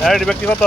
হ্যাঁ এটি ব্যক্তি কত?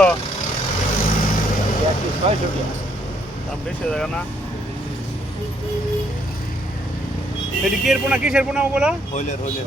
দাম বেশি হয়ে যাবে না। এটি কি এর পোনা কিসের পোনা ওগুলা হইলের হইলের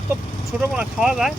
এত ছোট পোনা খাওয়া যায়?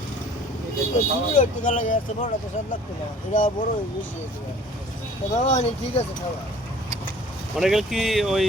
অনেক কি ওই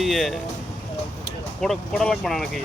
কোড়া লাগবে না নাকি?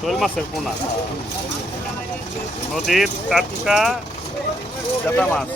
শোল মাছের পোনা। নদীর টাটকা জাতা মাছ।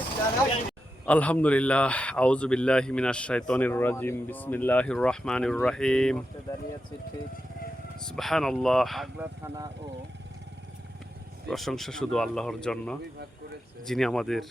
আলহামদুলিল্লাহ আউজুবিল্লাহ মিনাশ শাইতানির রাজিম, বিসমিল্লাহির রহমানির রহিম। সুবহানাল্লাহ। প্রশংসা শুধু আল্লাহর জন্য, যিনি আমাদের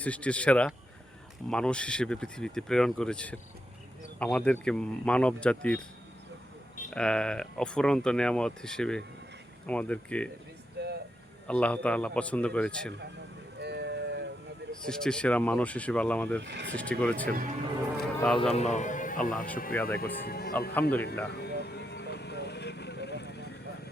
সৃষ্টির সেরা মানুষ হিসেবে পৃথিবীতে প্রেরণ করেছেন। আমাদেরকে মানব জাতির অফুরন্ত নিয়ামত হিসেবে আমাদেরকে আল্লাহ তাল্লাহ পছন্দ করেছেন। সৃষ্টির সেরা মানুষ হিসেবে আল্লাহ আমাদের সৃষ্টি করেছেন। তার জন্য আল্লাহর শুক্রিয়া আদায় করছি। আলহামদুলিল্লাহ।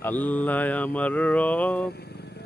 আল্লাহ আমার রব,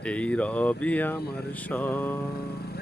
এই রবি আমার সব।